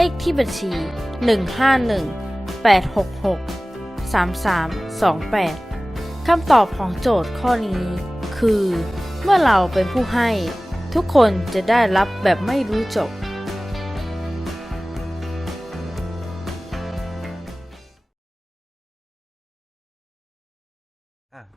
เลขที่บัญชี 151 866 3328 คำตอบของโจทย์ข้อนี้ คือ เมื่อเราเป็นผู้ให้ ทุกคนจะได้รับแบบไม่รู้จบ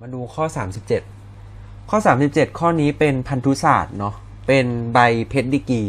มาดูข้อ 37 ข้อ 37 ข้อนี้เป็นพันธุศาสตร์เนาะ เป็นใบเพชรดิกี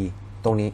ตรงนี้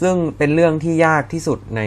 ซึ่งเป็นเรื่องที่ยากที่สุดใน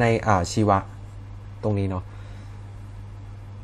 ในอ่าชีวะ ตรงนี้เนาะ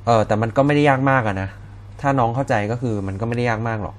เออแต่มันก็ไม่ได้ยากมากอะนะ ถ้าน้องเข้าใจก็คือมันก็ไม่ได้ยากมากหรอก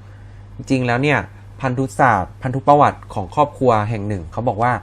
จริงแล้วเนี่ย พันธุศาสตร์พันธุประวัติของครอบครัวแห่งหนึ่ง เขาบอกว่า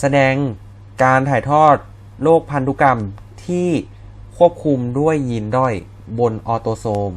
แสดงการถ่ายทอดโรคพันธุกรรมที่ควบคุมด้วยยีนด้อยบนออโตโซม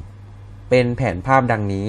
เป็นแผนภาพดังนี้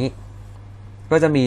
ก็จะมี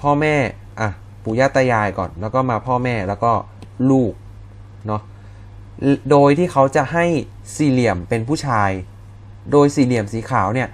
พ่อแม่อะ ปู่ย่าตายายก่อน แล้วก็มาพ่อแม่แล้วก็ลูกเนาะโดยที่เขาจะให้สี่เหลี่ยมเป็นผู้ชาย โดยสี่เหลี่ยมสีขาวเนี่ย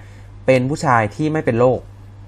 เป็นผู้ชายที่ไม่เป็นโรค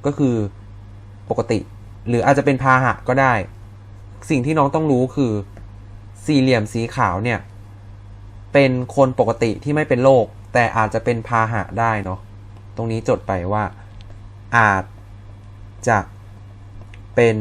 ก็คือปกติ หรืออาจจะเป็นพาหะก็ได้ สิ่งที่น้องต้องรู้คือสี่เหลี่ยมสีขาวเนี่ยเป็นคนปกติที่ไม่เป็นโรคแต่อาจจะเป็นพาหะได้เนาะตรงนี้จดไปว่าอาจจะเป็น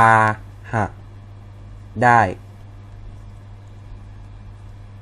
าหะได้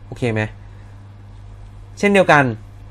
โอเคไหมเช่นเดียวกัน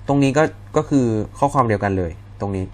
ตรงนี้ก็ก็คือข้อความเดียวกันเลย ตรงนี้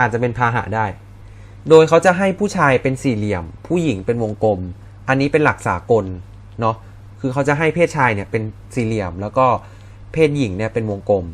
อาจจะเป็นพาหะได้ โดยเขาจะให้ผู้ชายเป็นสี่เหลี่ยม ผู้หญิงเป็นวงกลม อันนี้เป็นหลักสากลเนาะคือเขาจะให้เพศชายเนี่ยเป็นสี่เหลี่ยม แล้วก็เพศหญิงเนี่ยเป็นวงกลม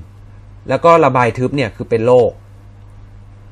แล้วก็ระบายทึบเนี่ยคือเป็นโรค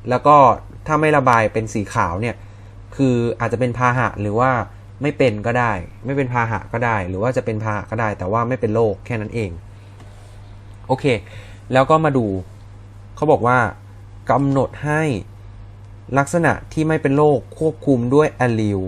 แล้วก็ถ้าไม่ระบายเป็นสีขาวเนี่ย คืออาจจะเป็นพาหะหรือว่าไม่เป็นก็ได้ ไม่เป็นพาหะก็ได้ หรือว่าจะเป็นพาหะก็ได้ แต่ว่าไม่เป็นโรคแค่นั้นเองโอเค แล้วก็มาดูเขาบอกว่ากำหนดให้ลักษณะที่ไม่เป็นโรคควบคุมด้วยแอลลิล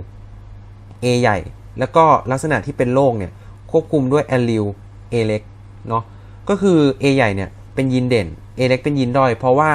A ใหญ่ แล้วก็ลักษณะที่เป็นโรคเนี่ยควบคุมด้วยแอลลิล A เล็กเนาะก็คือ A ใหญ่เนี่ยเป็นยีนเด่น A เล็กเป็นยีนด้อย เพราะว่า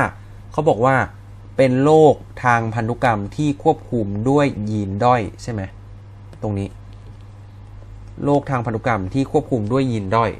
เขาบอกว่า เป็นโรคทางพันธุกรรมที่ควบคุมด้วยยีนด้อยใช่ไหมตรงนี้โรคทางพันธุกรรมที่ควบคุมด้วยยีนด้อย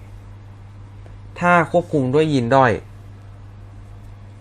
ถ้าควบคุมด้วยยีนด้อย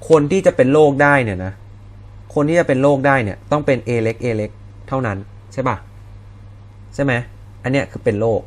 คนที่จะเป็นโรคได้เนี่ยนะ คนที่จะเป็นโรคได้เนี่ยต้องเป็น A เล็ก A เล็กเท่านั้นใช่ปะใช่ไหมอันเนี้ยคือเป็นโรค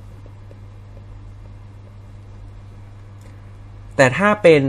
แต่ถ้าเป็น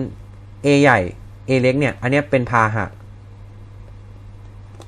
A ใหญ่ A เล็กเนี่ย อันเนี้ยเป็นพาหะ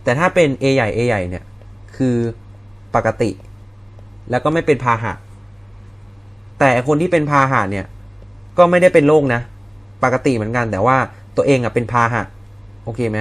แต่ถ้าเป็น A ใหญ่ A ใหญ่เนี่ย คือปกติ แล้วก็ไม่เป็นพาหะ แต่คนที่เป็นพาหะเนี่ย ก็ไม่ได้เป็นโรคนะ ปกติเหมือนกัน แต่ว่าตัวเองอะเป็นพาหะ โอเคไหม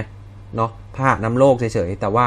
เนาะพาหะนำโรคเฉยๆ แต่ว่า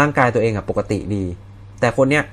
ร่างกายตัวเองอะปกติดี แต่คนเนี้ย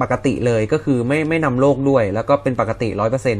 ปกติเลยก็คือไม่ไม่นำโรคด้วย แล้วก็เป็นปกติร้อยเปอร์เซ็น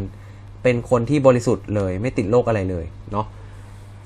เป็นคนที่บริสุทธิ์เลย ไม่ติดโรคอะไรเลยเนาะ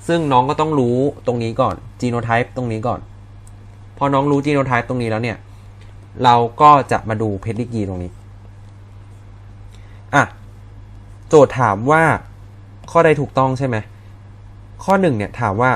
ซึ่งน้องก็ต้องรู้ตรงนี้ก่อนจีโนไทป์ตรงนี้ก่อน พอน้องรู้จีโนไทป์ตรงนี้แล้วเนี่ย เราก็จะมาดูเพดดิกีตรงนี้ อะ โจทย์ถามว่าข้อใดถูกต้องใช่ไหม ข้อหนึ่งเนี่ยถามว่า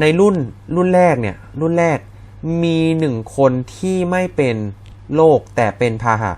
ในรุ่นรุ่นแรกเนี่ย รุ่นแรกมีหนึ่งคนที่ไม่เป็นโรคแต่เป็นพาหะ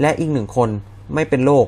และอีกหนึ่งคนไม่เป็นโรค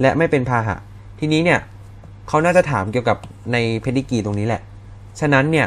และไม่เป็นพาหะ ทีนี้เนี่ยเขาน่าจะถามเกี่ยวกับในเพดิกีตรงนี้แหละ ฉะนั้นเนี่ย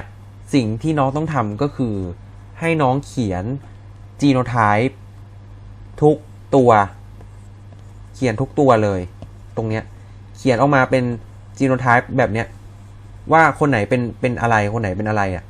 สิ่งที่น้องต้องทำก็คือ ให้น้องเขียนจีโนไทป์ทุกตัว เขียนทุกตัวเลย ตรงเนี้ย เขียนออกมาเป็นจีโนไทป์แบบเนี้ย ว่าคนไหนเป็นเป็นอะไรคนไหนเป็นอะไรอะ่ะ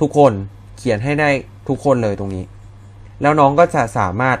ทุกคนเขียนให้ได้ทุกคนเลยตรงนี้ แล้วน้องก็จะสามารถ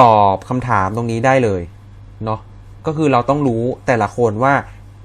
ตอบคำถามตรงนี้ได้เลยเนาะก็คือเราต้องรู้แต่ละคนว่า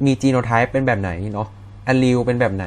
มีจีโนไทป์เป็นแบบไหนเนาะอ l ลิวเป็นแบบไหน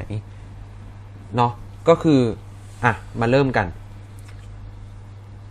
เนาะก็คืออะมาเริ่มกัน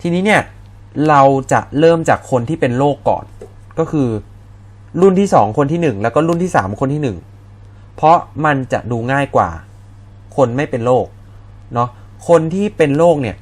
ทีนี้เนี่ยเราจะเริ่มจากคนที่เป็นโรคก่อน ก็คือรุ่นที่สองคนที่หนึ่งแล้วก็รุ่นที่สามคนที่หนึ่งเพราะมันจะดูง่ายกว่า คนไม่เป็นโรคเนาะคนที่เป็นโรคเนี่ย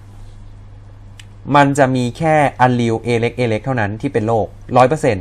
มันจะมีแค่อัลลิวเอเล็กเอเล็กเท่านั้นที่เป็นโรคร้อยเปอร์เซ็น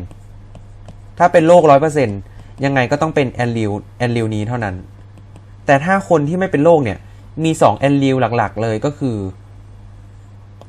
ถ้าเป็นโรคร้อยเปอร์เซ็นยังไงก็ต้องเป็นแอนลิวแอนลิวนี้เท่านั้น แต่ถ้าคนที่ไม่เป็นโรคเนี่ย มีสองแอนลิวหลักๆ เลยก็คือ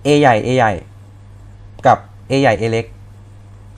A ใหญ่ A ใหญ่ กับ A ใหญ่ A เล็ก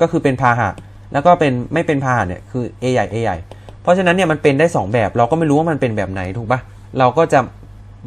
ก็คือเป็นพาหะ แล้วก็เป็นไม่เป็นพาหะเนี่ยคือ A ใหญ่ A ใหญ่ เพราะฉะนั้นเนี่ยมันเป็นได้สองแบบ เราก็ไม่รู้ว่ามันเป็นแบบไหนถูกปะเราก็จะ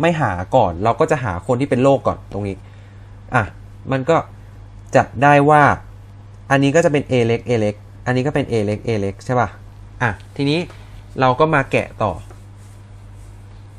ไม่หาก่อน เราก็จะหาคนที่เป็นโรคก่อนตรงนี้ อะ มันก็จะได้ว่า อันนี้ก็จะเป็น A เล็ก A เล็ก อันนี้ก็เป็น A เล็ก A เล็กใช่ป่ะ อะ ทีนี้เราก็มาแกะต่อ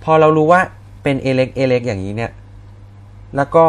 พอเรารู้ว่า เป็น A เล็ก A เล็กอย่างนี้เนี่ย แล้วก็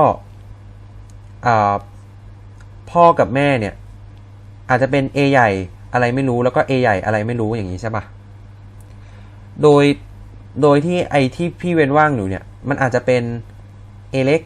พ่อกับแม่เนี่ย อาจจะเป็น A ใหญ่อะไรไม่รู้แล้วก็ A ใหญ่อะไรไม่รู้อย่างนี้ใช่ป่ะโดยโดยที่ไอที่พี่เว้นว่างอยู่เนี่ย มันอาจจะเป็น A เล็ก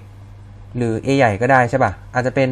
หรือ A ใหญ่ก็ได้ใช่ป่ะอาจจะเป็น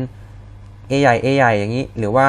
A ใหญ่ A ใหญ่อย่างนี้ หรือว่า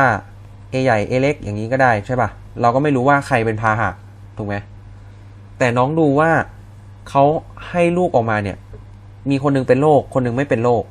A ใหญ่ A เล็กอย่างนี้ก็ได้ใช่ป่ะเราก็ไม่รู้ว่าใครเป็นพาหะถูกไหมแต่น้องดูว่า เขาให้ลูกออกมาเนี่ย มีคนหนึงเป็นโรคคนหนึงไม่เป็นโรค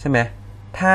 ใช่ไหมถ้า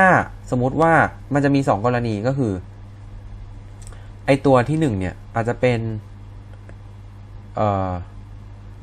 สมมุติว่ามันจะมีสองกรณีก็คือ ไอตัวที่หนึ่งเนี่ย อาจจะเป็นเอ่อ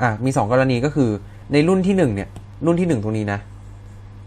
อะมีสองกรณีก็คือ ในรุ่นที่หนึ่งเนี่ย รุ่นที่หนึ่งตรงนี้นะ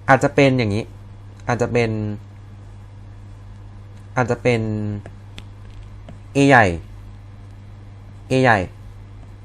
อาจจะเป็นอย่างนี้ อาจจะเป็น อาจจะเป็น A ใหญ่ A ใหญ่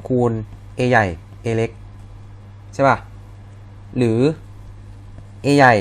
คูณ A ใหญ่ A เล็ก ใช่ป่ะ หรือ A ใหญ่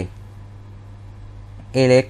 A เล็ก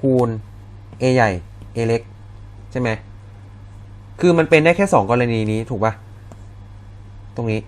คูณ A ใหญ่ A เล็ก ใช่ไหม คือมันเป็นได้แค่สองกรณีนี้ถูกป่ะ ตรงนี้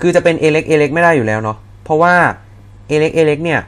คือจะเป็น A เล็ก A เล็กไม่ได้อยู่แล้วเนาะ เพราะว่า A เล็ก A เล็กเนี่ย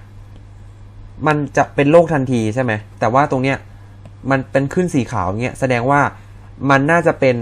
มันจะเป็นโรคทันทีใช่ไหม แต่ว่าตรงเนี้ย มันเป็นขึ้นสีขาวเงี้ย แสดงว่ามันน่าจะเป็น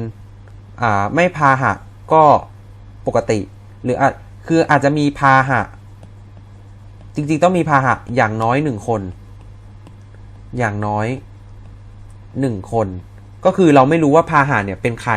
อ่าไม่พาหะก็ปกติ หรืออาจคืออาจจะมีพาหะ จริงๆต้องมีพาหะอย่างน้อยหนึ่งคน อย่างน้อยหนึ่งคน ก็คือเราไม่รู้ว่าพาหะเนี่ยเป็นใคร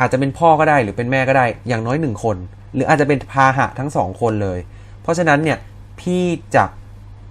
อาจจะเป็นพ่อก็ได้หรือเป็นแม่ก็ได้ อย่างน้อยหนึ่งคน หรืออาจจะเป็นพาหะทั้งสองคนเลย เพราะฉะนั้นเนี่ยพี่จะ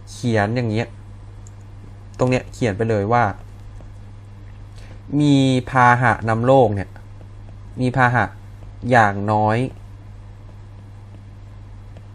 เขียนอย่างเงี้ยตรงเนี้ยเขียนไปเลยว่า มีพาหะนำโรคเนี่ย มีพาหะอย่างน้อย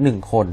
หนึ่งคน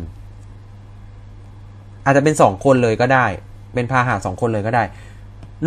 อาจจะเป็นสองคนเลยก็ได้ เป็นพาหะสองคนเลยก็ได้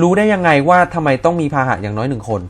รู้ได้ยังไงว่าทำไมต้องมีพาหะอย่างน้อยหนึ่งคน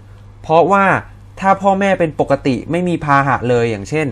เพราะว่าถ้าพ่อแม่เป็นปกติไม่มีพาหะเลยอย่างเช่น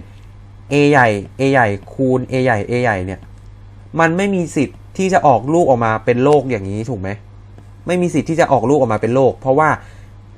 A ใหญ่ A ใหญ่คูณ A ใหญ่ A ใหญ่เนี่ย มันไม่มีสิทธิ์ที่จะออกลูกออกมาเป็นโรคอย่างนี้ถูกไหมไม่มีสิทธิ์ที่จะออกลูกออกมาเป็นโรคเพราะว่า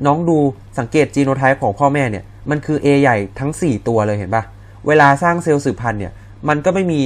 น้องดูสังเกตจีโนไทป์ของพ่อแม่เนี่ย มันคือ A ใหญ่ทั้ง 4 ตัวเลยเห็นปะเวลาสร้างเซลล์สืบพันธุ์เนี่ย มันก็ไม่มี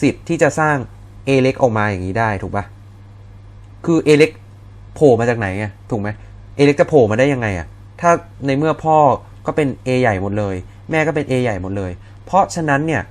สิทธิ์ที่จะสร้าง A เล็กออกมาอย่างนี้ได้ถูกปะคือ A เล็กโผล่มาจากไหนอะถูกไหม A เล็กจะโผล่มาได้ยังไงอะถ้าในเมื่อพ่อก็เป็น A ใหญ่หมดเลย แม่ก็เป็น A ใหญ่หมดเลย เพราะฉะนั้นเนี่ย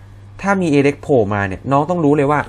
ถ้ามี A เล็กโผล่มาเนี่ย น้องต้องรู้เลยว่า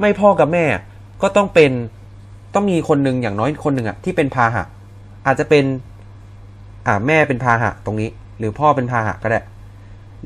ไม่พ่อกับแม่ก็ต้องเป็นต้องมีคนหนึ่งอย่างน้อยคนหนึ่งอะที่เป็นพาหะ อาจจะเป็น อ่าแม่เป็นพาหะตรงนี้ หรือพ่อเป็นพาหะก็ได้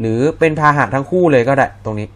หรือเป็นพาหะทั้งคู่เลยก็ได้ ตรงนี้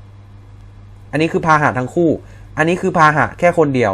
อันนี้คือพาหะทั้งคู่ อันนี้คือพาหะแค่คนเดียว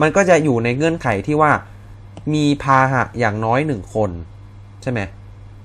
มันก็จะอยู่ในเงื่อนไขที่ว่ามีพาหะอย่างน้อยหนึ่งคน ใช่ไหม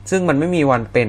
ซึ่งมันไม่มีวันเป็น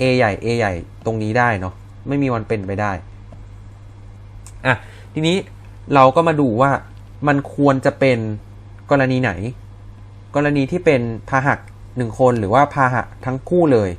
A ใหญ่ A ใหญ่ตรงนี้ได้เนาะไม่มีวันเป็นไปได้อะทีนี้เราก็มาดูว่ามันควรจะเป็นกรณีไหน กรณีที่เป็นพาหะ หนึ่งคนหรือว่าพาหะทั้งคู่เลย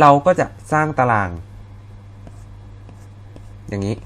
เราก็จะสร้างตาราง อย่างนี้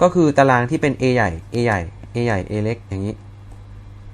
ก็คือตารางที่เป็น A ใหญ่ A ใหญ่ A ใหญ่ A เล็กอย่างนี้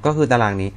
ก็คือตารางนี้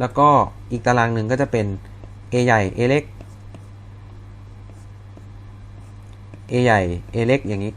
แล้วก็อีกตารางหนึ่งก็จะเป็น A ใหญ่ A เล็ก A ใหญ่ A เล็กอย่างนี้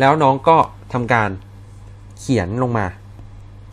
แล้วน้องก็ทำการเขียนลงมา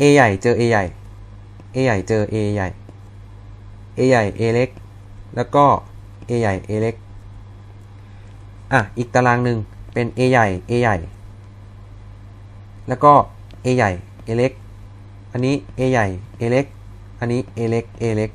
A ใหญ่เจอ A ใหญ่ A ใหญ่เจอ A ใหญ่ A ใหญ่ A เล็ก แล้วก็ A ใหญ่ A เล็ก อะ อีกตารางหนึ่งเป็น A ใหญ่ A ใหญ่ แล้วก็ A ใหญ่ A เล็ก อันนี้ A ใหญ่ A เล็ก อันนี้ A เล็ก A เล็ก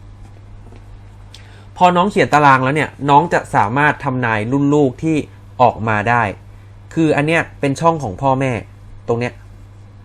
พอน้องเขียนตารางแล้วเนี่ย น้องจะสามารถทำนายรุ่นลูกที่ออกมาได้ คืออันเนี้ยเป็นช่องของพ่อแม่ ตรงเนี้ย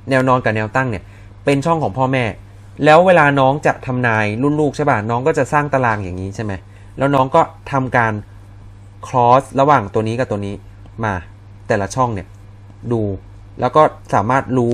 แนวนอนกับแนวตั้งเนี่ย เป็นช่องของพ่อแม่ แล้วเวลาน้องจะทำนายรุ่นลูกใช่ป่ะน้องก็จะสร้างตารางอย่างนี้ใช่ไหมแล้วน้องก็ทำการ cross ระหว่างตัวนี้กับตัวนี้มาแต่ละช่องเนี่ยดู แล้วก็สามารถรู้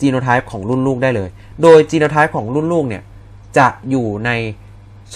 genotype ของรุ่นลูกได้เลย โดย genotype ของรุ่นลูกเนี่ยจะอยู่ใน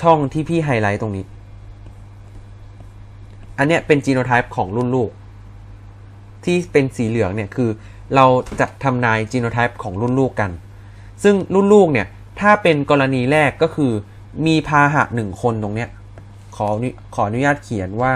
ช่องที่พี่ไฮไลท์ตรงนี้ อันเนี้ยเป็น genotype ของรุ่นลูก ที่เป็นสีเหลืองเนี่ยคือเราจะทำนาย genotype ของรุ่นลูกกัน ซึ่งรุ่นลูกเนี่ย ถ้าเป็นกรณีแรกก็คือ มีพาหะหนึ่งคนตรงเนี้ยขออนุขออนุญาตเขียนว่า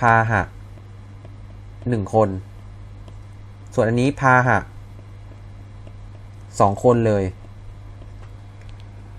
พาหะหนึ่งคน ส่วนอันนี้พาหะสองคนเลย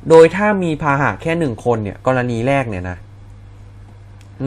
โดยถ้ามีพาหะแค่หนึ่งคนเนี่ย กรณีแรกเนี่ยนะ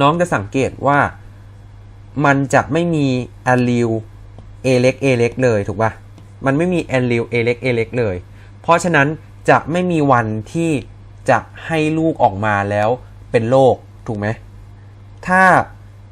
น้องจะสังเกตว่ามันจะไม่มีแอลลิวเอเล็กเอเล็กเลยถูกปะมันไม่มีแอลลิวเอเล็กเอเล็กเลย เพราะฉะนั้น จะไม่มีวันที่จะให้ลูกออกมาแล้วเป็นโรคถูกไหมถ้า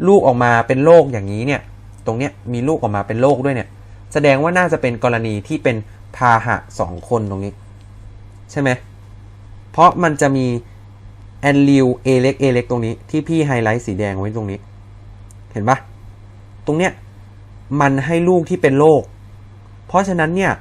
ลูกออกมาเป็นโรคอย่างนี้เนี่ย ตรงเนี้ยมีลูกออกมาเป็นโรคด้วยเนี่ย แสดงว่าน่าจะเป็นกรณีที่เป็นพาหะสองคนตรงนี้ ใช่ไหมเพราะมันจะมีแอนลิวเอเล็กเอเล็กตรงนี้ที่พี่ไฮไลท์สีแดงไว้ตรงนี้ เห็นปะตรงเนี้ยมันให้ลูกที่เป็นโรคเพราะฉะนั้นเนี่ย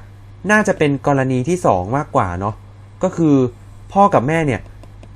น่าจะเป็นกรณีที่สองมากกว่าเนาะ ก็คือพ่อกับแม่เนี่ย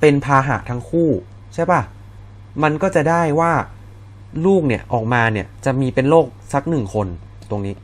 เป็นพาหะทั้งคู่ใช่ปะมันก็จะได้ว่าลูกเนี่ยออกมาเนี่ยจะมีเป็นโรคสักหนึ่งคนตรงนี้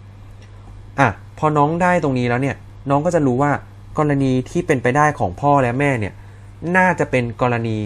อะพอน้องได้ตรงนี้แล้วเนี่ยน้องก็จะรู้ว่ากรณีที่เป็นไปได้ของพ่อและแม่เนี่ยน่าจะเป็นกรณี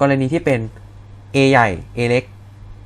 กรณีที่เป็น A ใหญ่ A เล็ก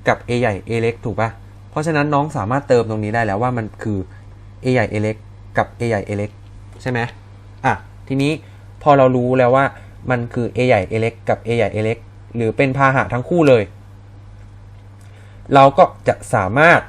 กับ A ใหญ่ A เล็กถูกปะเพราะฉะนั้นน้องสามารถเติมตรงนี้ได้แล้วว่ามันคือ A ใหญ่ A เล็ก กับ A ใหญ่ A เล็ก ใช่ไหมอะ ทีนี้พอเรารู้แล้วว่ามันคือ A ใหญ่ A เล็กกับ A ใหญ่ A เล็กหรือเป็นพาหะทั้งคู่เลย เราก็จะสามารถ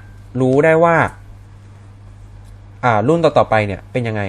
รู้ได้ว่าอ่ารุ่นต่อๆไปเนี่ยเป็นยังไง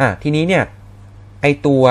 อะทีนี้เนี่ยไอตัว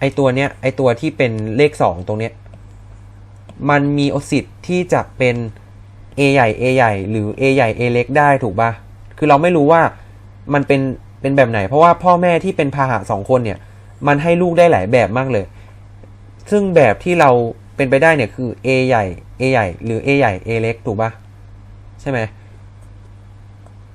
ไอตัวเนี้ยไอตัวที่เป็นเลขสองตรงเนี้ยมันมีโอสิทธิ์ที่จะเป็น A ใหญ่ A ใหญ่ หรือ A ใหญ่ A เล็กได้ถูกป่ะ คือเราไม่รู้ว่ามันเป็น เป็นแบบไหน เพราะว่าพ่อแม่ที่เป็นพาหะสองคนเนี่ย มันให้ลูกได้หลายแบบมากเลย ซึ่งแบบที่เราเป็นไปได้เนี่ยคือ A ใหญ่ A ใหญ่ หรือ A ใหญ่ A เล็กถูกปะใช่ไหม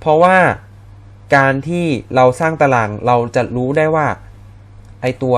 เพราะว่าการที่เราสร้างตารางเราจะรู้ได้ว่า ไอตัว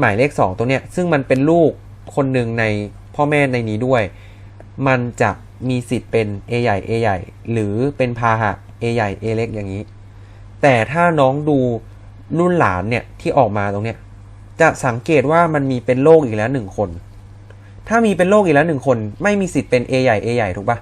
หมายเลขสองตัวเนี้ย ซึ่งมันเป็นลูกคนหนึ่งในพ่อแม่ในนี้ด้วย มันจะมีสิทธิ์เป็น A ใหญ่ A ใหญ่ หรือเป็นพาหะ A ใหญ่ A เล็กอย่างนี้ แต่ถ้าน้องดูรุ่นหลานเนี่ยที่ออกมาตรงเนี้ยจะสังเกตว่ามันมีเป็นโรคอีกแล้วหนึ่งคน ถ้ามีเป็นโรคอีกแล้วหนึ่งคน ไม่มีสิทธิ์เป็น A ใหญ่ A ใหญ่ถูกปะ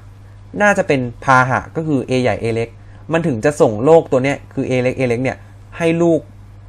น่าจะเป็นพาหะก็คือ A ใหญ่ A เล็ก มันถึงจะส่งโรคตัวเนี้ยคือ A เล็ก A เล็กเนี่ยให้ลูก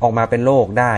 ออกมาเป็นโรคได้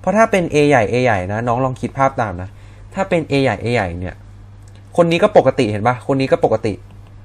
เพราะถ้าเป็น A ใหญ่ A ใหญ่นะ น้องลองคิดภาพตามนะ ถ้าเป็น A ใหญ่ A ใหญ่เนี่ย คนนี้ก็ปกติเห็นปะคนนี้ก็ปกติ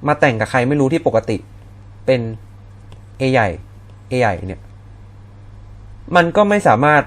มาแต่งกับใครไม่รู้ที่ปกติ เป็น A ใหญ่ A ใหญ่เนี่ย มันก็ไม่สามารถ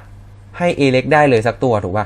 ให้ A เล็กได้เลยสักตัวถูกป่ะ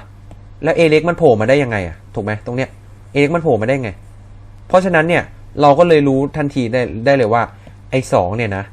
แล้ว A เล็กมันโผล่มาได้ยังไงอะถูกไหมตรงเนี้ย A เล็กมันโผล่มาได้ไง เพราะฉะนั้นเนี่ยเราก็เลยรู้ทันทีได้ได้เลยว่าไอ้สองเนี่ยนะ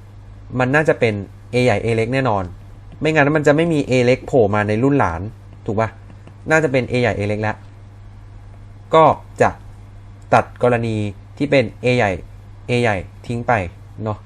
มันน่าจะเป็น A ใหญ่ A เล็กแน่นอน ไม่งั้นมันจะไม่มี A เล็กโผล่มาในรุ่นหลานถูกป่ะ น่าจะเป็น A ใหญ่ A เล็กแล้ว ก็จะตัดกรณีที่เป็น A ใหญ่ A ใหญ่ทิ้งไปเนาะ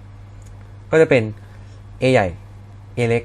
ก็จะเป็น A ใหญ่ A เล็ก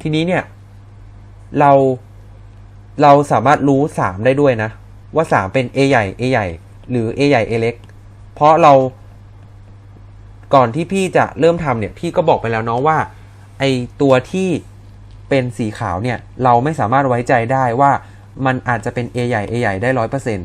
ทีนี้เนี่ย เราเราสามารถรู้สามได้ด้วยนะ ว่าสามเป็น A ใหญ่ A ใหญ่ หรือ A ใหญ่ A เล็ก เพราะเราก่อนที่พี่จะเริ่มทำเนี่ย พี่ก็บอกไปแล้วเนาะว่า ไอตัวที่เป็นสีขาวเนี่ย เราไม่สามารถไว้ใจได้ว่ามันอาจจะเป็น A ใหญ่ A ใหญ่ได้ร้อยเปอร์เซ็น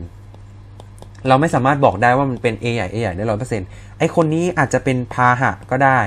เราไม่สามารถบอกได้ว่ามันเป็น A ใหญ่ A ใหญ่ได้ร้อยเปอร์เซ็นไอคนนี้อาจจะเป็นพาหะก็ได้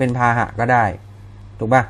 เป็นพาหะก็ได้ ถูกปะ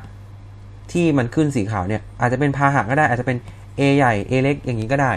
ที่มันขึ้นสีขาวเนี่ย อาจจะเป็นพาหะก็ได้ อาจจะเป็น A ใหญ่ A เล็กอย่างนี้ก็ได้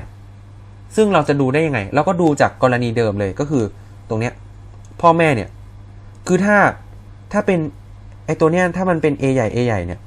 ซึ่งเราจะดูได้ยังไง เราก็ดูจากกรณีเดิมเลยก็คือตรงเนี้ยพ่อแม่เนี่ย คือถ้าถ้าเป็นไอตัวเนี้ยถ้ามันเป็น A ใหญ่ A ใหญ่เนี่ย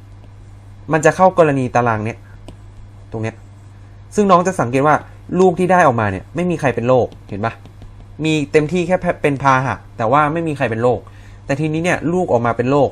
มันจะเข้ากรณีตารางเนี้ยตรงเนี้ย ซึ่งน้องจะสังเกตว่าลูกที่ได้ออกมาเนี่ย ไม่มีใครเป็นโรคเห็นปะมีเต็มที่แค่เป็นพาหะแต่ว่าไม่มีใครเป็นโรค แต่ทีนี้เนี่ยลูกออกมาเป็นโรค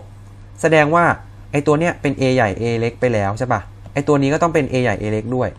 แสดงว่าไอตัวเนี้ยเป็น A ใหญ่ A เล็กไปแล้วใช่ปะไอตัวนี้ก็ต้องเป็น A ใหญ่ A เล็กด้วย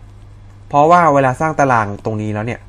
เพราะว่าเวลาสร้างตารางตรงนี้แล้วเนี่ย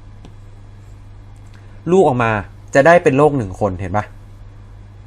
ลูกออกมาจะได้เป็นโรคหนึ่งคนเห็นปะ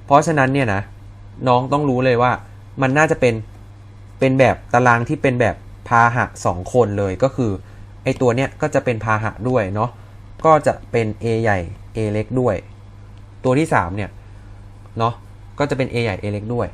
เพราะฉะนั้นเนี่ยนะน้องต้องรู้เลยว่ามันน่าจะเป็นเป็นแบบตารางที่เป็นแบบพาหะสองคนเลยก็คือไอตัวเนี้ยก็จะเป็นพาหะด้วยเนาะก็จะเป็น A ใหญ่ A เล็กด้วย ตัวที่สามเนี่ย เนาะก็จะเป็น A ใหญ่ A เล็กด้วย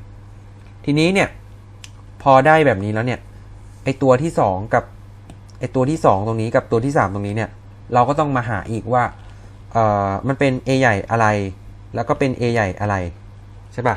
ทีนี้เนี่ย พอได้แบบนี้แล้วเนี่ยไอตัวที่สองกับไอตัวที่สองตรงนี้กับตัวที่สามตรงนี้เนี่ย เราก็ต้องมาหาอีกว่าเอ่อมันเป็น A ใหญ่อะไร แล้วก็เป็น A ใหญ่อะไรใช่ปะ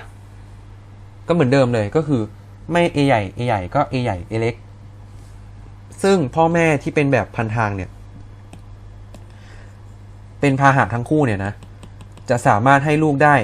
ก็เหมือนเดิมเลยก็คือไม่ A ใหญ่ A ใหญ่ก็ A ใหญ่ A เล็กซึ่งพ่อแม่ที่เป็นแบบพันทางเนี่ย เป็นพาหะทั้งคู่เนี่ยนะ จะสามารถให้ลูกได้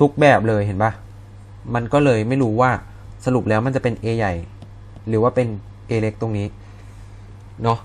ทุกแบบเลยเห็นปะมันก็เลยไม่รู้ว่าสรุปแล้วมันจะเป็น A ใหญ่ หรือว่าเป็น A เล็กตรงนี้เนาะ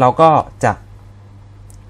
เราก็จะ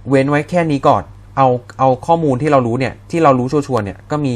เว้นไว้แค่นี้ก่อน เอาเอาข้อมูลที่เรารู้เนี่ย ที่เรารู้ชัวร์ๆเนี่ยก็มี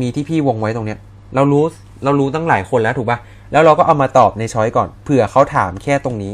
มีที่พี่วงไว้ตรงเนี้ย เรารู้เรารู้ตั้งหลายคนแล้วถูกปะแล้วเราก็เอามาตอบในช้อยก่อนเผื่อเขาถามแค่ตรงนี้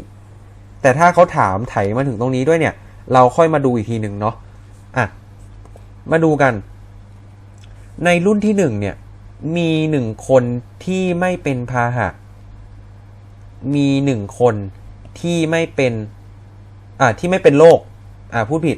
แต่ถ้าเขาถามไถมาถึงตรงนี้ด้วยเนี่ย เราค่อยมาดูอีกทีหนึ่งเนาะอะมาดูกัน ในรุ่นที่หนึ่งเนี่ย มีหนึ่งคนที่ไม่เป็นพาหะ มีหนึ่งคนที่ไม่เป็น อ่า ที่ไม่เป็นโรค อ่า พูดผิด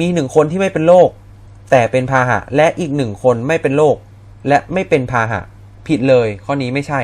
มีหนึ่งคนที่ไม่เป็นโรค แต่เป็นพาหะ และอีกหนึ่งคนไม่เป็นโรค และไม่เป็นพาหะ ผิดเลย ข้อนี้ไม่ใช่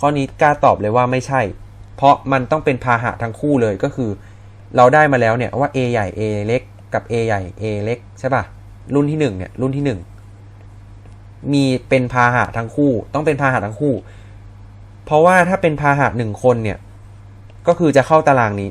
ข้อนี้กล้าตอบเลยว่าไม่ใช่ เพราะมันต้องเป็นพาหะทั้งคู่เลย ก็คือ เราได้มาแล้วเนี่ยว่า A ใหญ่ A เล็ก กับ A ใหญ่ A เล็ก ใช่ปะรุ่นที่หนึ่งเนี่ย รุ่นที่หนึ่ง มีเป็นพาหะทั้งคู่ ต้องเป็นพาหะทั้งคู่ เพราะว่าถ้าเป็นพาหะหนึ่งคนเนี่ย ก็คือจะเข้าตารางนี้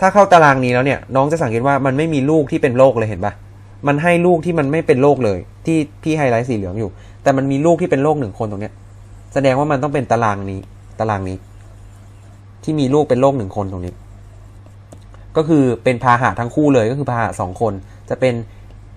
ถ้าเข้าตารางนี้แล้วเนี่ย น้องจะสังเกตว่ามันไม่มีลูกที่เป็นโรคเลยเห็นปะมันให้ลูกที่มันไม่เป็นโรคเลย ที่พี่ไฮไลท์สีเหลืองอยู่ แต่มันมีลูกที่เป็นโรคหนึ่งคนตรงเนี้ย แสดงว่ามันต้องเป็นตารางนี้ ตารางนี้ ที่มีลูกเป็นโรคหนึ่งคนตรงนี้ ก็คือเป็นพาหะทั้งคู่เลยก็คือพาหะสองคน จะเป็น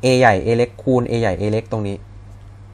A ใหญ่ A เล็กคูณ A ใหญ่ A เล็กตรงนี้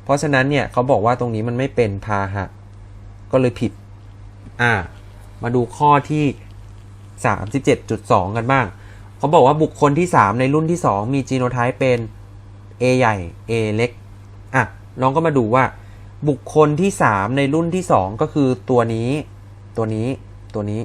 เพราะฉะนั้นเนี่ยเขาบอกว่าตรงนี้มันไม่เป็นพาหะ ก็เลยผิด อ่า มาดูข้อที่ 37.2 กันบ้าง เขาบอกว่าบุคคลที่ 3 ในรุ่นที่ 2 มีจีโนไทป์เป็น A ใหญ่ A เล็ก อะ น้องก็มาดูว่า บุคคลที่ 3 ในรุ่นที่ 2 ก็คือตัวนี้ ตัวนี้ ตัวนี้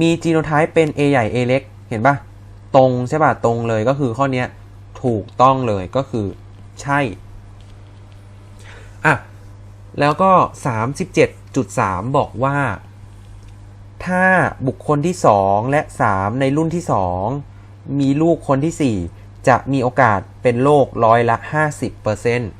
มีจีโนไทป์เป็น A ใหญ่ A เล็ก เห็นปะตรงใช่ปะตรงเลยก็คือข้อเนี้ย ถูกต้องเลยก็คือใช่ อะ แล้วก็ 37.3 บอกว่า ถ้าบุคคลที่ 2 และ 3 ในรุ่นที่ 2 มีลูกคนที่ 4 จะมีโอกาสเป็นโรคร้อยละ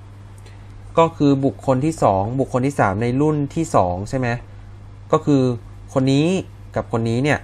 50%ก็คือบุคคลที่ 2 บุคคลที่ 3 ในรุ่นที่ 2 ใช่ไหมก็คือคนนี้กับคนนี้เนี่ย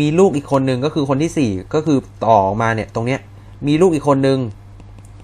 มีลูกอีกคนนึงก็คือคนที่ 4 ก็คือต่อมาเนี่ยตรงเนี้ย มีลูกอีกคนนึง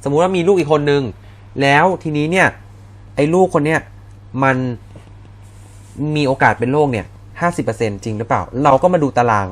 สมมุติว่ามีลูกอีกคนนึง แล้วทีนี้เนี่ย ไอ้ลูกคนเนี้ยมันมีโอกาสเป็นโรคเนี่ยห้าสิบเปอร์เซ็นจริงหรือเปล่า เราก็มาดูตาราง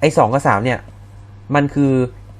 ไอ้สองกับสามเนี่ย มันคือ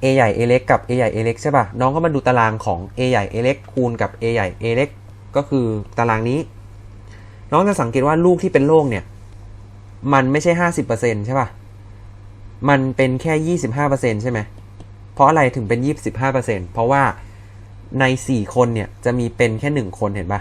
A ใหญ่ A เล็กกับ A ใหญ่ A เล็กใช่ป่ะ น้องก็มาดูตารางของ A ใหญ่ A เล็กคูณกับ A ใหญ่ A เล็กก็คือตารางนี้ น้องจะสังเกตว่าลูกที่เป็นโรคเนี่ย มันไม่ใช่ห้าสิบเปอร์เซ็นใช่ป่ะ มันเป็นแค่ยี่สิบห้าเปอร์เซ็นใช่ไหม เพราะอะไรถึงเป็นยี่สิบห้าเปอร์เซ็นเพราะว่าในสี่คนเนี่ยจะมีเป็นแค่หนึ่งคนเห็นปะ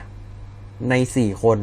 ในสี่คน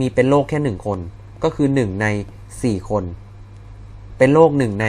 มีเป็นโรคแค่หนึ่งคน ก็คือหนึ่งในสี่คน เป็นโรคหนึ่งใน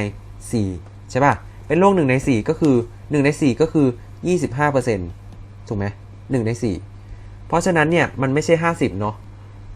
สี่ใช่ปะเป็นโรคหนึ่งในสี่ก็คือหนึ่งในสี่ก็คือยี่สิบห้าเปอร์เซ็นถูกไหมหนึ่งในสี่เพราะฉะนั้นเนี่ยมันไม่ใช่ห้าสิบเนาะ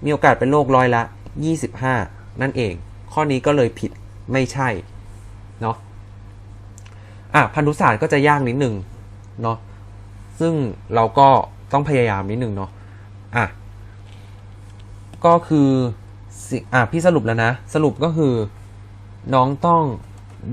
มีโอกาสเป็นโรคร้อยละยี่สิบห้านั่นเอง ข้อนี้ก็เลยผิดไม่ใช่เนาะ อะพันธุศาสตร์ก็จะยากนิดนึงเนาะซึ่งเราก็ต้องพยายามนิดนึงเนาะอะก็คืออะพี่สรุปแล้วนะ สรุปก็คือ น้องต้อง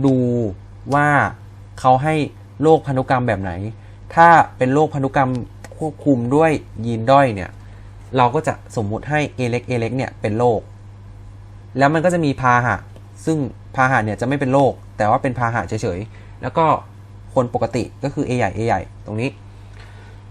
ดูว่าเขาให้โรคพันธุกรรมแบบไหน ถ้าเป็นโรคพันธุกรรมควบคุมด้วยยีนด้อยเนี่ย เราก็จะสมมุติให้ A เล็ก A เล็กเนี่ยเป็นโรคแล้วมันก็จะมีพาหะ ซึ่งพาหะเนี่ยจะไม่เป็นโรคแต่ว่าเป็นพาหะเฉยๆ แล้วก็คนปกติก็คือ A ใหญ่ A ใหญ่ตรงนี้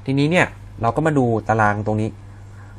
ทีนี้เนี่ยเราก็มาดูตารางตรงนี้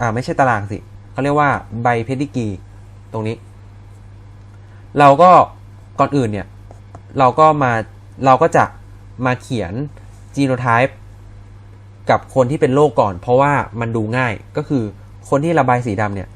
อ่าไม่ใช่ตารางสิเขาเรียกว่าใบเพดิกีตรงนี้ เราก็ก่อนอื่นเนี่ย เราก็มาเราก็จะมาเขียนจีโนไทป์กับคนที่เป็นโรคก่อน เพราะว่ามันดูง่ายก็คือคนที่ระบายสีดำเนี่ย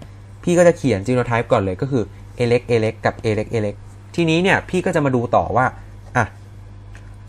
พี่ก็จะเขียนจีโนไทป์ก่อนเลยก็คือ A เล็ก A เล็กกับ A เล็ก A เล็กทีนี้เนี่ยพี่ก็จะมาดูต่อว่า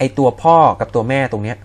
อะไอตัวพ่อกับตัวแม่ตรงเนี้ย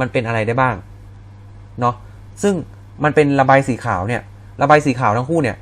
มันเป็นอะไรได้บ้าง เนาะซึ่งมันเป็นระบายสีขาวเนี่ย ระบายสีขาวทั้งคู่เนี่ย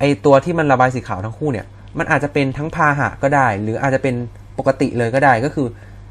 ไอตัวที่มันระบายสีขาวทั้งคู่เนี่ย มันอาจจะเป็นทั้งพาหะก็ได้ หรืออาจจะเป็นปกติเลยก็ได้ ก็คือ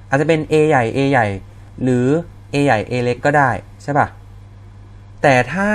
อาจจะเป็น A ใหญ่ A ใหญ่ หรือ A ใหญ่ A เล็กก็ได้ใช่ป่ะ แต่ถ้า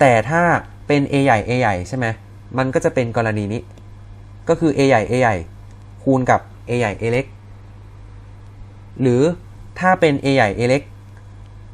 แต่ถ้าเป็น A ใหญ่ A ใหญ่ใช่ไหมมันก็จะเป็นกรณีนี้ ก็คือ A ใหญ่ A ใหญ่ คูณกับ A ใหญ่ A เล็ก หรือถ้าเป็น A ใหญ่ A เล็ก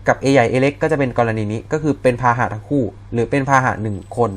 กับ A ใหญ่ A เล็กก็จะเป็นกรณีนี้ก็คือเป็นพาหะทั้งคู่ หรือเป็นพาหะหนึ่งคน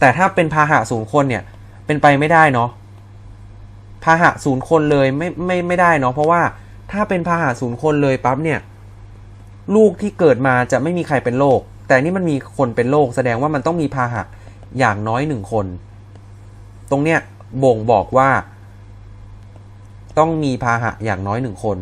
แต่ถ้าเป็นพาหะศูนย์คนเนี่ย เป็นไปไม่ได้เนาะพาหะศูนย์คนเลยไม่ไม่ไม่ได้เนาะเพราะว่าถ้าเป็นพาหะศูนย์คนเลยปั๊บเนี่ย ลูกที่เกิดมาจะไม่มีใครเป็นโรคแต่นี่มันมีคนเป็นโรคแสดงว่ามันต้องมีพาหะอย่างน้อยหนึ่งคน ตรงเนี้ยบ่งบอกว่า ต้องมีพาหะอย่างน้อยหนึ่งคน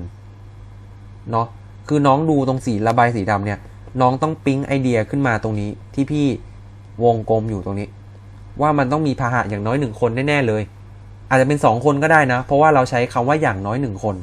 เนาะคือน้องดูตรงสีระบายสีดำเนี่ย น้องต้องปิ๊งไอเดียขึ้นมาตรงนี้ ที่พี่วงกลมอยู่ตรงนี้ ว่ามันต้องมีพาหะอย่างน้อยหนึ่งคนแน่ๆเลย อาจจะเป็นสองคนก็ได้นะ เพราะว่าเราใช้คำว่าอย่างน้อยหนึ่งคน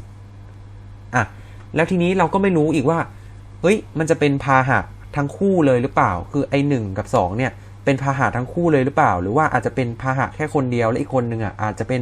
อะแล้วทีนี้เราก็ไม่รู้อีกว่า เฮ้ย มันจะเป็นพาหะทั้งคู่เลยหรือเปล่า คือไอหนึ่งกับสองเนี่ย เป็นพาหะทั้งคู่เลยหรือเปล่า หรือว่าอาจจะเป็นพาหะแค่คนเดียวและอีกคนหนึ่งอะอาจจะเป็น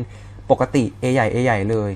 ปกติ A ใหญ่ A ใหญ่เลย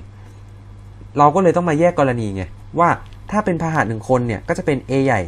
เราก็เลยต้องมาแยกกรณีไงว่าถ้าเป็นพาหะหนึ่งคนเนี่ยก็จะเป็น A ใหญ่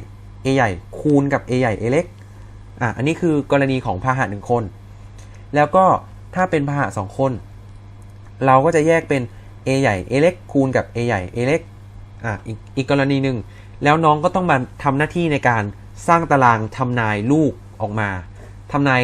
A ใหญ่ คูณกับ A ใหญ่ A เล็กอะอันนี้คือกรณีของพาหะหนึ่งคน แล้วก็ถ้าเป็นพาหะสองคน เราก็จะแยกเป็น A ใหญ่ A เล็กคูณกับ A ใหญ่ A เล็กอะออีกกรณีหนึ่งแล้วน้องก็ต้องมาทำหน้าที่ในการสร้างตารางทำนายลูกออกมาทำนาย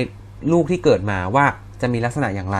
ลูกที่เกิดมาว่าจะมีลักษณะอย่างไร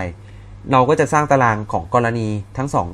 เราก็จะสร้างตารางของกรณีทั้งสอง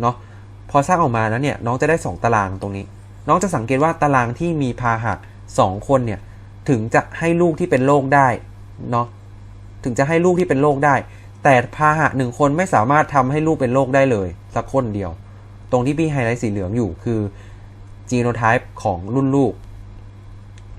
เนาะพอสร้างออกมาแล้วเนี่ยน้องจะได้ 2 ตารางตรงนี้ น้องจะสังเกตว่าตารางที่มีพาหะ2คนเนี่ยถึงจะให้ลูกที่เป็นโรคได้เนาะถึงจะให้ลูกที่เป็นโรคได้ แต่พาหะหนึ่งคนไม่สามารถทำให้ลูกเป็นโรคได้เลยสักคนเดียว ตรงที่พี่ไฮไลท์สีเหลืองอยู่คือจีโนไทป์ของรุ่นลูก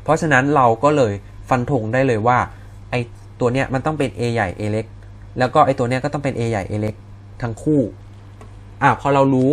เพราะฉะนั้นเราก็เลยฟันธงได้เลยว่าไอตัวเนี้ยมันต้องเป็น A ใหญ่ A เล็ก แล้วก็ไอตัวเนี้ยก็ต้องเป็น A ใหญ่ A เล็กทั้งคู่อะพอเรารู้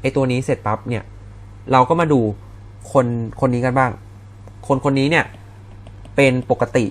ไอตัวนี้เสร็จปั๊บเนี่ย เราก็มาดูคนคนนี้กันบ้าง คนคนนี้เนี่ยเป็นปกติ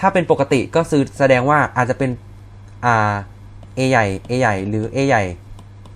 ถ้าเป็นปกติก็คือแสดงว่าอาจจะเป็นอ่า A ใหญ่ A ใหญ่ หรือ A ใหญ่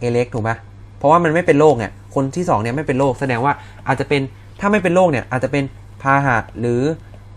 A เล็กถูกไหมเพราะว่ามันไม่เป็นโรคเนี่ย คนที่สองเนี่ยไม่เป็นโรคแสดงว่าอาจจะเป็นถ้าไม่เป็นโรคเนี่ยอาจจะเป็นพาหะหรือ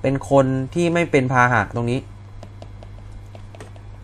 เป็นคนที่ไม่เป็นพาหะตรงนี้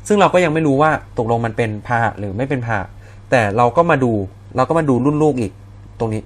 ซึ่งเราก็ยังไม่รู้ว่าตกลงมันเป็นพาหะหรือไม่เป็นพาหะแต่เราก็มาดูเราก็มาดูรุ่นลูกอีก ตรงนี้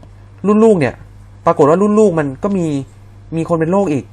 รุ่นลูกเนี่ย ปรากฏว่ารุ่นลูกมันก็มีมีคนเป็นโรคอีก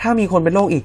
ถ้ามีคนเป็นโรคอีก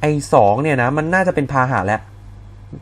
ไอสองเนี่ยนะ มันน่าจะเป็นพาหะแล้ว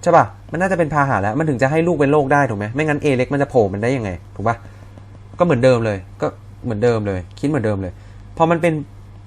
ใช่ป่ะ มันน่าจะเป็นพาหะแล้ว มันถึงจะให้ลูกเป็นโรคได้ถูกไหมไม่งั้นเอเล็กมันจะโผล่มันได้ยังไงถูกป่ะก็เหมือนเดิมเลย ก็เหมือนเดิมเลย คิดเหมือนเดิมเลยพอมันเป็น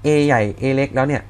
A ใหญ่ A เล็กแล้วเนี่ย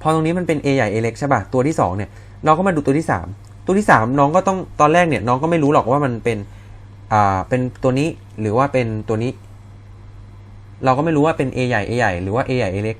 พอตรงนี้มันเป็น A ใหญ่ A เล็กใช่ป่ะตัวที่สองเนี่ย เราก็มาดูตัวที่สามตัวที่สามน้องก็ต้องตอนแรกเนี่ยน้องก็ไม่รู้หรอกว่ามันเป็นอ่าเป็นตัวนี้หรือว่าเป็นตัวนี้ เราก็ไม่รู้ว่าเป็น A ใหญ่ A ใหญ่หรือว่า A ใหญ่ A เล็ก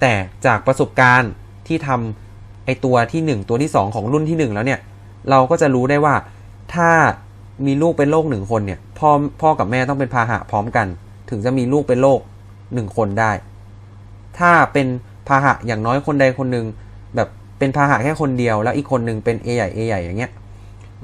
แต่จากประสบการณ์ที่ทำไอตัวที่หนึ่งตัวที่สองของรุ่นที่หนึ่งแล้วเนี่ย เราก็จะรู้ได้ว่าถ้ามีลูกเป็นโรคหนึ่งคนเนี่ยพ่อพ่อกับแม่ต้องเป็นพาหะพร้อมกัน ถึงจะมีลูกเป็นโรคหนึ่งคนได้ ถ้าเป็นพาหะอย่างน้อยคนใดคนหนึ่ง เป็นพาหะแค่คนเดียว แล้วอีกคนหนึ่งเป็น A ใหญ่ A ใหญ่อย่างเงี้ย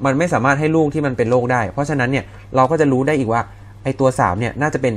มันไม่สามารถให้ลูกที่มันเป็นโรคได้ เพราะฉะนั้นเนี่ยเราก็จะรู้ได้อีกว่าไอตัวสามเนี่ยน่าจะเป็น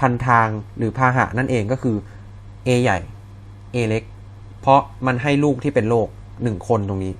พันทางหรือพาหะนั่นเองก็คือ A ใหญ่ A เล็ก เพราะมันให้ลูกที่เป็นโรคหนึ่งคนตรงนี้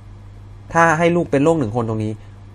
ถ้าให้ลูกเป็นโรคหนึ่งคนตรงนี้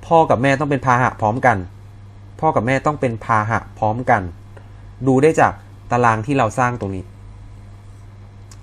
พ่อกับแม่ต้องเป็นพาหะพร้อมกัน พ่อกับแม่ต้องเป็นพาหะพร้อมกัน ดูได้จากตารางที่เราสร้างตรงนี้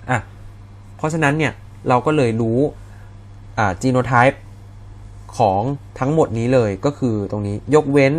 อะเพราะฉะนั้นเนี่ย เราก็เลยรู้จีโนไทป์ของทั้งหมดนี้เลยก็คือตรงนี้ยกเว้น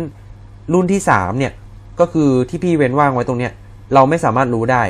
รุ่นที่สามเนี่ย ก็คือที่พี่เว้นว่างไว้ตรงเนี้ยเราไม่สามารถรู้ได้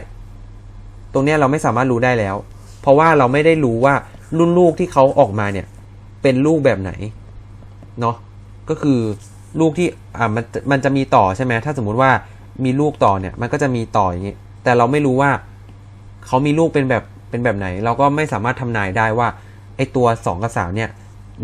ตรงเนี้ยเราไม่สามารถรู้ได้แล้ว เพราะว่าเราไม่ได้รู้ว่ารุ่นลูกที่เขาออกมาเนี่ย เป็นลูกแบบไหนเนาะก็คือลูกที่อ่ามันมันจะมีต่อใช่ไหมถ้าสมมุติว่ามีลูกต่อเนี่ย มันก็จะมีต่ออย่างนี้แต่เราไม่รู้ว่าเขามีลูกเป็นแบบ เป็นแบบไหน เราก็ไม่สามารถทำนายได้ว่าไอตัว 2 กับ3เนี่ย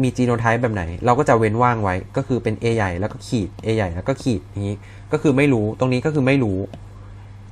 มีจีโนไทป์แบบไหน เราก็จะเว้นว่างไว้ก็คือเป็น A ใหญ่แล้วก็ขีด A ใหญ่แล้วก็ขีดนี้ก็คือไม่รู้ตรงนี้ก็คือไม่รู้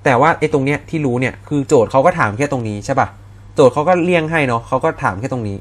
แต่ว่าไอ้ตรงเนี้ยที่รู้เนี่ยคือโจทย์เขาก็ถามแค่ตรงนี้ใช่ปะโจทย์เขาก็เลี่ยงให้เนาะเขาก็ถามแค่ตรงนี้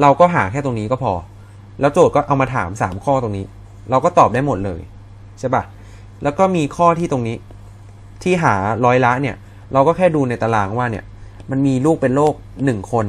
เราก็หาแค่ตรงนี้ก็พอ แล้วโจทย์ก็เอามาถามสามข้อตรงนี้ เราก็ตอบได้หมดเลยใช่ป่ะแล้วก็มีข้อที่ตรงนี้ ที่หาร้อยละเนี่ย เราก็แค่ดูในตารางว่าเนี่ย มันมีลูกเป็นโรคหนึ่งคน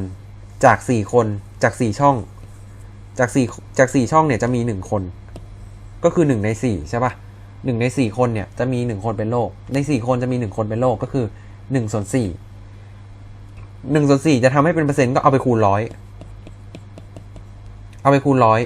จากสี่คนจากสี่ช่อง จากสี่จากสี่ช่องเนี่ยจะมีหนึ่งคน ก็คือหนึ่งในสี่ใช่ปะหนึ่งในสี่คนเนี่ยจะมีหนึ่งคนเป็นโรคในสี่คนจะมีหนึ่งคนเป็นโรคก็คือหนึ่งส่วนสี่หนึ่งส่วนสี่จะทำให้เป็นเปอร์เซ็นต์ก็เอาไปคูณร้อยเอาไปคูณร้อย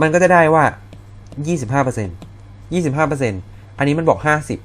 มันก็จะได้ว่ายี่สิบห้าเปอร์เซ็นต์ยี่สิบห้าเปอร์เซ็นต์อันนี้มันบอกห้าสิบ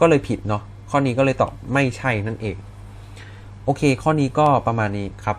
ก็เลยผิดเนาะข้อนี้ก็เลยตอบไม่ใช่นั่นเอง อเค ข้อนี้ก็ประมาณนี้ครับ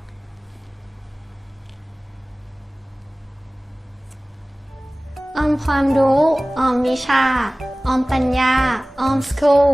ออมความรู้ ออมวิชา ออมปัญญา ออมสคูล